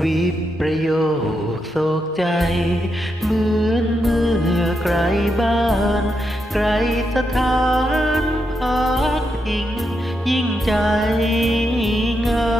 วิประโยคโศกใจ เหมือนเมื่อไกลบ้าน ไกลสถานพักพิง ยิ่งใจเหงา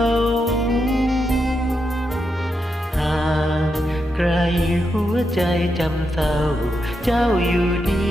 ห่างไกลหัวใจจำเศร้า เจ้าอยู่ดี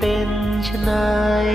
เป็นชนาย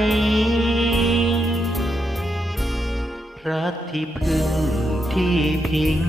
ระที่พึ่งที่พิง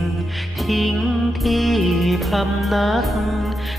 ทิ้งที่พำนัก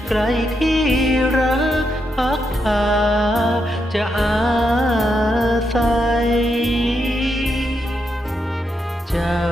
ไกลที่รักพักพาจะอาศัย เจ้า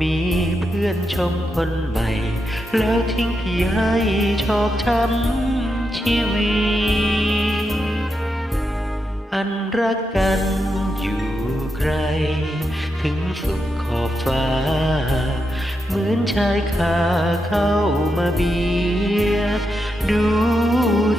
มีเพื่อนชมคนใหม่ แล้วทิ้งพี่ให้ชอกช้ำชีวิต อันรักกันอยู่ ไกล ถึงสุดขอบฟ้า เหมือนชายคาเข้ามาเบียดดู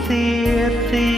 เสียดสี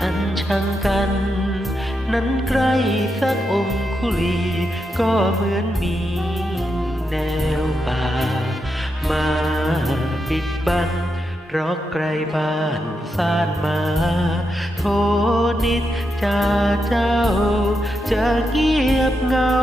อันช่างกัน นั้นใกล้สักองคุลี ก็เหมือนมีแนวป่า มาปิดบัง ราะไกลบ้านซ่านมา โทนิดจาเจ้า จะเงียบเหงา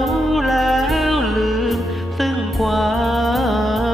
แล้วลืม ซึ่งควา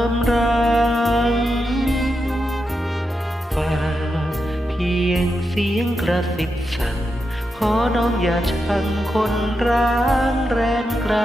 มรักฝาเพียงเสียงกระซิบสั่นขอน้องอย่าชังคนร้างแรงไกล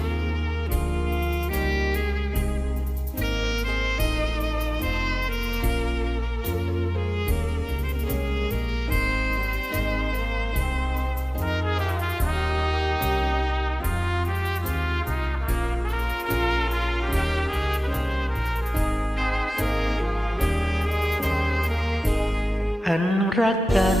อันรักกัน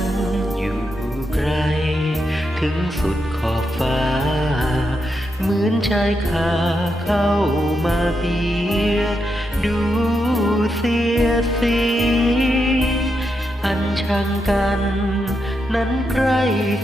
อยู่ไกล ถึงสุดขอบฟ้า เหมือนชายคาเข้ามาเบียดดูเสียสีอันช่างกัน นั้นใกล้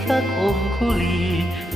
สักองคุลี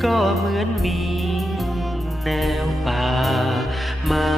ก็เหมือนมีแนวป่า มา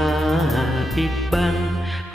ปิดบัง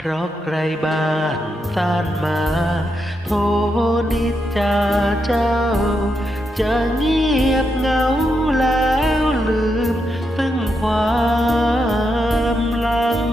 เพราะไกลบ้านซ่านมา โทนิจาเจ้า จะเงียบเงาแล้วลืม ซึ่งความหลัง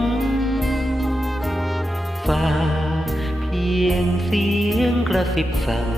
ฝากเพียงเสียงกระซิบสั่ง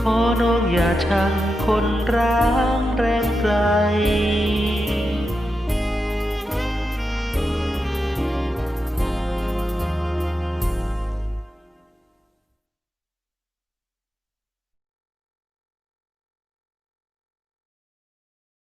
ขอน้องอย่าชังคนร้างแรงไกล